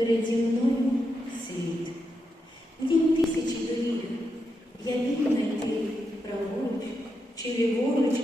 переді мною світ. Дім тисячі доріг, я вільна йти праворуч чи ліворуч,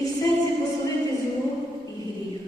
і в серці посолити зло і гріх.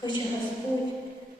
Хоча Господь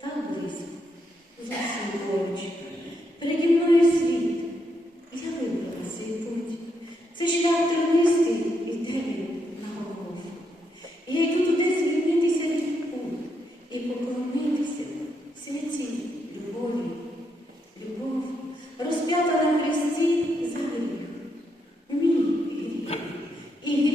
так близько, зовсім поруч.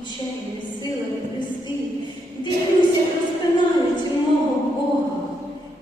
Не сила відвести, дивлюсь, як розпинають мого Бога,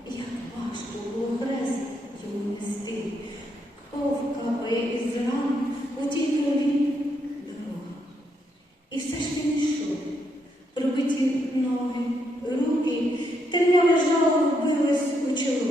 як важко було хрест йому нести. Кров капає із ран у тій крові дорога. І все ж він йшов, пробиті ноги, руки, темняве жало вбилось у чоло.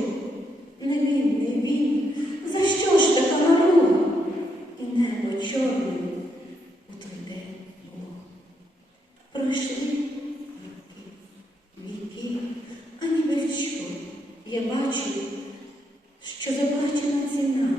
Пройшли роки, віки, а ніби що. Я бачу, що заплачена ціна.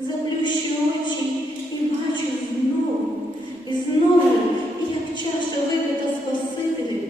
Заплющу очі і бачу знову, і знову, як чаша випита дна.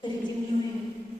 Переді мною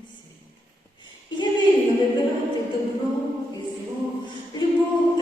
світ. Я вільна вибирати добро і зло, любов,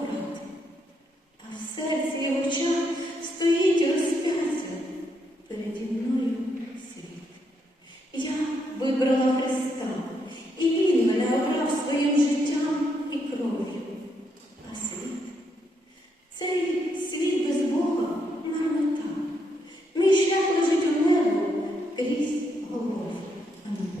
Oh.